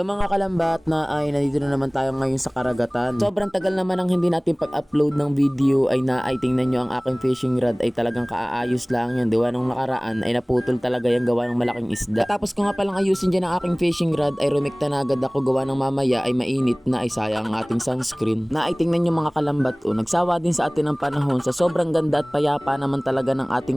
So mga kalambat na ay nandito na naman tayo ngayon sa karagatan. Sobrang tagal naman ang hindi natin pag-upload ng video ay na ay tingnan nyo ang aking fishing rod ay talagang kaaayos lang yan. Diwa nung nakaraan ay naputol talaga yung gawa ng malaking isda. Tapos ko nga palang ayusin dyan ang aking fishing rod ay rumikta na agad ako gawa ng mamaya ay mainit na ay sayang ang ating sunscreen. Na ay tingnan nyo mga kalambat o nagsawa din sa atin ng panahon sa sobrang ganda at payapa naman talaga ng ating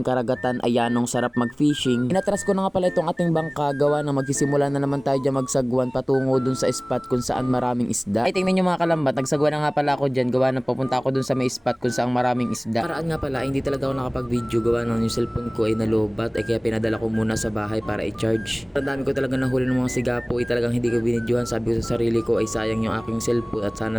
karagatan ay yanong sarap mag-fishing. Inatras ko na nga pala itong ating bangka gawa na magsisimula na naman tayo dyan magsagwan patungo dun sa spot kung saan maraming isda. Ay tingnan nyo mga kalambat, nagsagwan na nga pala ako dyan gawa na papunta ako dun sa may spot kung saan maraming isda. Paraan nga pala, hindi talaga ako nakapag-video gawa ng yung cellphone ko ay nalobat ay kaya pinadala ko muna sa bahay para i-charge. Ang dami ko talaga nahuli ng mga sigapo ay talagang hindi ko binidyohan. Sabi ko sa sarili ko ay sayang yung aking cellphone at sana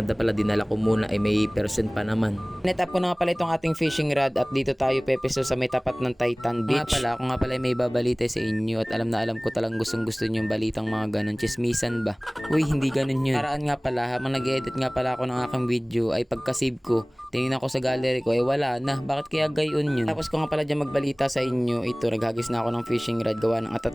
da pala dinala ko muna ay may percent pa naman. Net up ko na nga pala itong ating fishing rod at dito tayo pepeso sa may tapat ng Titan Beach. Nga pala, ako nga pala ay may babalita sa inyo at alam na alam ko talagang gustong gusto nyo yung balitang mga ganun. Chismisan ba? Uy, hindi ganun yun. Paraan nga pala, habang nag-edit nga pala ako ng aking video ay pagka-save ko, tingnan ko sa gallery ko, eh wala na. Bakit kaya gayon yun? Tapos ko nga pala dyan magbalita sa inyo, ito, naghagis na ako ng fishing rod, gawa ng atat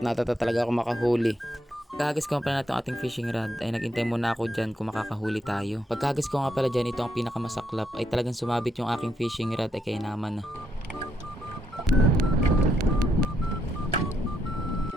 na atat talaga ako makahuli. Pagkahagis ko nga pala natin ating fishing rod ay naghintay muna ako dyan kung makakahuli tayo. Pagkahagis ko nga pala dyan, ito ang pinakamasaklap ay talagang sumabit yung aking fishing rod ay kaya naman na.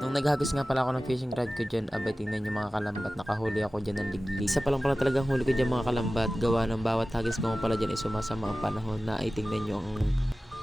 Nung naghagis nga pala ako ng fishing rod ko dyan, abay tingnan yung mga kalambat, nakahuli ako dyan ng liglig. Isa pa lang pala talagang huli ko dyan mga kalambat, gawa ng bawat hagis ko pala dyan ay sumasama ang panahon na ay tingnan nyo ang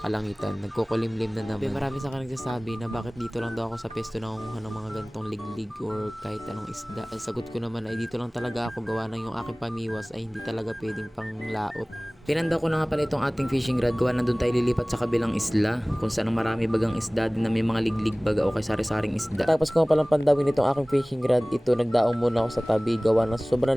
kalangitan, nagkukulimlim na naman. Marami sa akin nagsasabi na bakit dito lang daw ako sa pesto nangunguha ng mga gantong liglig or kahit anong isda. Ang sagot ko naman ay dito lang talaga ako gawa ng yung aking pamiwas ay hindi talaga pwedeng panglaot. Pinanda ko na nga pala itong ating fishing rod gawa na doon tayo lilipat sa kabilang isla kung saan ang marami bagang isda din na may mga liglig baga o kay sari-saring isda. Tapos ko nga palang pandawin itong aking fishing rod ito nagdaong muna ako sa tabi gawa na sobrang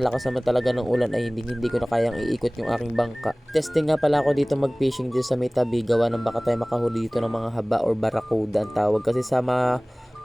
lakas naman talaga ng ulan ay hindi hindi ko na kayang iikot yung aking bangka. Testing nga pala ako dito mag-fishing dito sa may tabi gawa ng baka tayo makahuli dito ng mga haba or barakuda ang tawag kasi sa mga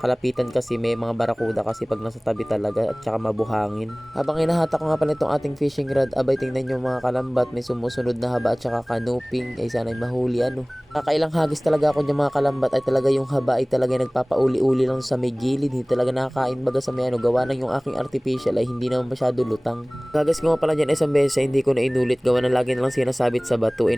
kalapitan kasi may mga barakuda kasi pag nasa tabi talaga at saka mabuhangin. Habang inahata ko nga pala itong ating fishing rod, abay tingnan yung mga kalambat, may sumusunod na haba at saka canoping, ay sana'y mahuli ano. Nakailang hagis talaga ako ng mga kalambat ay talaga yung haba ay talaga nagpapauli-uli lang sa may gilid, hindi talaga nakakain baga sa may ano, gawa ng yung aking artificial ay hindi naman masyado lutang. Hagis ko nga pala dyan isang beses ay hindi ko na inulit, gawa na lagi na lang sinasabit sa bato ay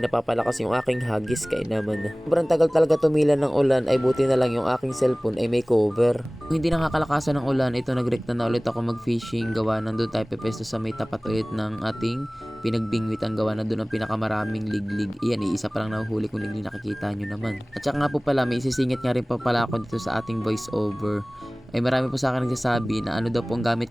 napapalakas yung aking hagis kay naman na. Sobrang tagal talaga tumila ng ulan ay buti na lang yung aking cellphone ay may cover. Kung hindi nakakalakasan ng ulan, ito nagrekta na ulit ako mag-fishing, gawa nandun tayo pepesto sa may tapat ulit ng ating pinagbingwit ang gawa na doon ang pinakamaraming liglig. Iyan, eh, isa pa lang nahuhuli kong liglig nakikita nyo naman. At saka nga po pala, may isisingit nga rin pa pala ako dito sa ating voice over. Ay marami po sa akin nagsasabi na ano daw po ang gamit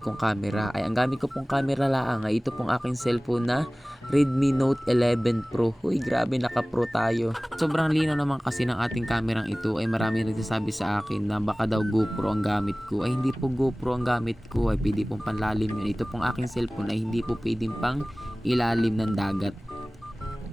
kong camera. Ay ang gamit ko pong camera lang ay ito pong aking cellphone na Redmi Note 11 Pro. Uy, grabe naka-pro tayo. Sobrang lino naman kasi ng ating kamerang ito ay marami nagsasabi sa akin na baka daw GoPro ang gamit ko. Ay hindi po GoPro ang gamit ko. Ay pwede pong panlalim yun. Ito pong aking cellphone ay hindi po pwedeng pang ilalim ng dagat.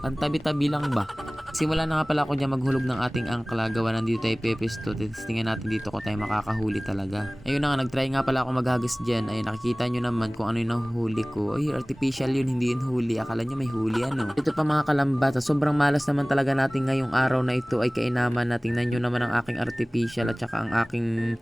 Pantabi-tabi lang ba? Simula na nga pala ako dyan maghulog ng ating angkla. Gawa nandito tayo pepesto. Testingan natin dito kung tayo makakahuli talaga. Ayun na nga, nagtry nga pala ako maghagis dyan. Ay nakikita nyo naman kung ano yung nahuhuli ko. Ay, artificial yun, hindi yun huli. Akala nyo may huli ano. Ito pa mga kalambata. Sobrang malas naman talaga natin ngayong araw na ito ay kainaman na. Tingnan nyo naman ang aking artificial at saka ang aking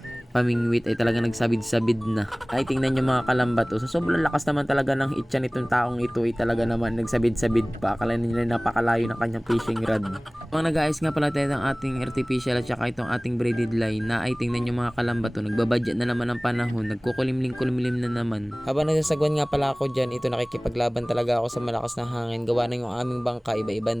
pamingwit ay talaga nagsabid-sabid na. Ay tingnan nyo mga kalambat. So sobrang lakas naman talaga ng itcha nitong taong ito ay talaga naman nagsabid-sabid pa. Akala nila napakalayo ng kanyang fishing rod. Mga nag-ayos nga pala tayo ng ating artificial at saka itong ating braided line na ay tingnan nyo mga kalambat to. Nagbabadget na naman ang panahon. Nagkukulimlim-kulimlim na naman. Habang nagsasagwan nga pala ako dyan, ito nakikipaglaban talaga ako sa malakas na hangin. Gawa na yung aming bangka iba-ibang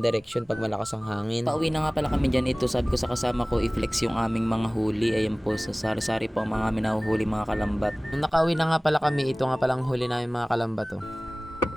direction pag malakas ang hangin. Pauwi na nga pala kami dyan ito. Sabi ko sa kasama ko i-flex yung aming mga huli. Ayan po sa sari-sari po ang mga aming nahuhuli mga kalambat. Nung nakauwi na nga pala kami, ito nga palang huli namin mga kalambat oh.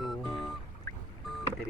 2, 3, 4,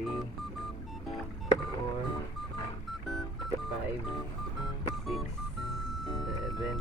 5, 6, 7,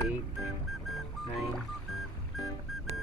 8, 9,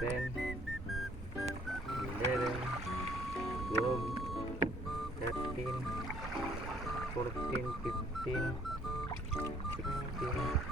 10, 11, 12, 13, 14, 15, 16,